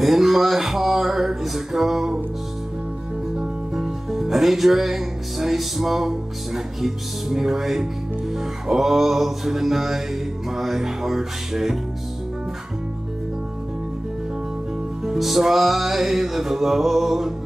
In my heart is a ghost And he drinks and he smokes And it keeps me awake. All through the night my heart shakes. So I live alone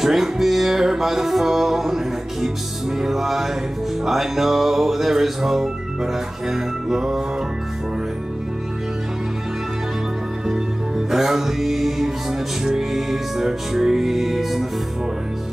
Drink beer by the phone And it keeps me alive. I know there is hope But I can't look there are leaves in the trees, there are trees in the forest.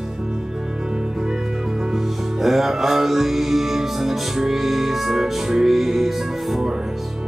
There are leaves in the trees, there are trees in the forest.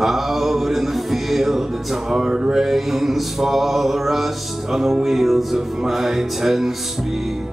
Out in the field, it's a hard rains fall, rust on the wheels of my ten speed.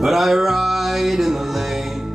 But I ride in the lane,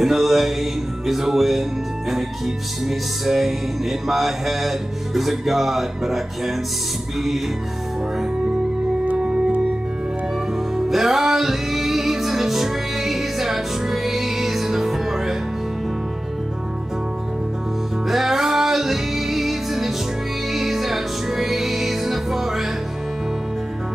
in the lane is a wind and it keeps me sane. In my head is a God, but I can't speak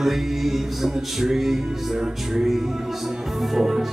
are leaves in the trees, there are trees in the forest.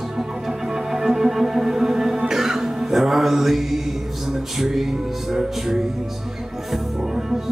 There are leaves in the trees, there are trees in the forest.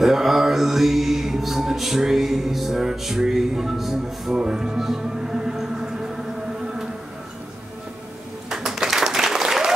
There are leaves in the trees, there are trees in the forest.